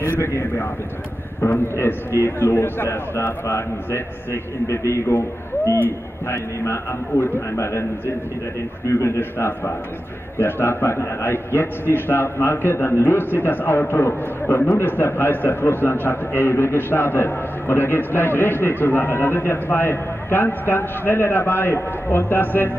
Elbe GmbH, bitte. Und es geht los. Der Startwagen setzt sich in Bewegung. Die Teilnehmer am Oldtimer-Rennen sind hinter den Flügeln des Startwagens. Der Startwagen erreicht jetzt die Startmarke, dann löst sich das Auto und nun ist der Preis der Flusslandschaft Elbe gestartet. Und da geht es gleich richtig zur Sache. Da sind ja zwei ganz, ganz schnelle dabei und das sind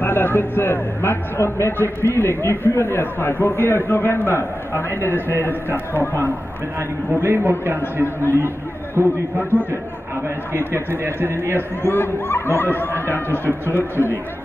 an der Spitze Max und Magic Feeling. Die führen erstmal vor Georg November am Ende des Feldes Fun mit einigen Problemen und ganz hinten liegt Cosi van Tutte. Aber es geht jetzt erst in den ersten Bögen, noch ist ein ganzes Stück zurückzulegen.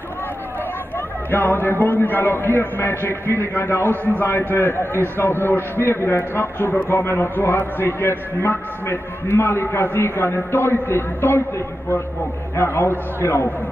Ja, und im Boden galoppiert Magic Feeling an der Außenseite, ist auch nur schwer wieder Trab zu bekommen und so hat sich jetzt Max mit Malika Sieger einen deutlichen, deutlichen Vorsprung herausgelaufen.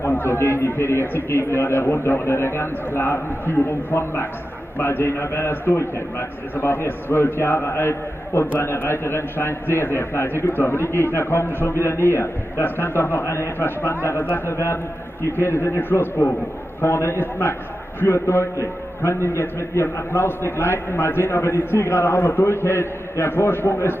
Und so gehen die Pferde jetzt die Gegner runter unter der ganz klaren Führung von Max. Mal sehen, ob er das durchhält. Max ist aber auch erst zwölf Jahre alt und seine Reiterin scheint sehr, sehr fleißig. Aber die Gegner kommen schon wieder näher. Das kann doch noch eine etwas spannendere Sache werden. Die Pferde sind im Schlussbogen. Vorne ist Max, führt deutlich. Können ihn jetzt mit ihrem Applaus begleiten. Mal sehen, ob er die Zielgerade auch noch durchhält. Der Vorsprung ist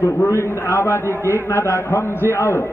beruhigend, aber die Gegner, da kommen sie auf.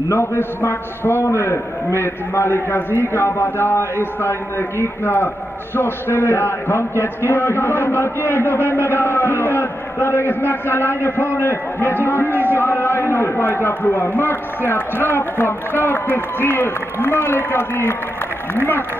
Noch ist Max vorne mit Malika Sieger, aber da ist ein Gegner zur Stelle. Da kommt jetzt Georg November, Georg November galoppiert. Dadurch ist Max alleine vorne. Jetzt Max allein auf weiter Flur. Max, der Trab vom Start bis Ziel. Malika Sieg. Max.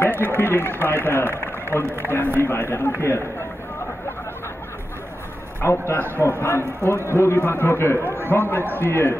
Magic Feelings weiter und dann die weiteren Pferde auch das Verfahren und Kogi van Tucke kommen ins Ziel.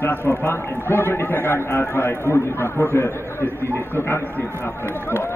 Das Verfahren in vorbildlicher Gangart bei Kogi van Tucke ist die nicht so ganz den Kraftsport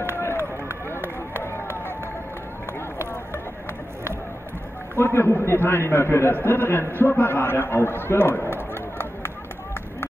Und wir rufen die Teilnehmer für das dritte Rennen zur Parade aufs Geläut.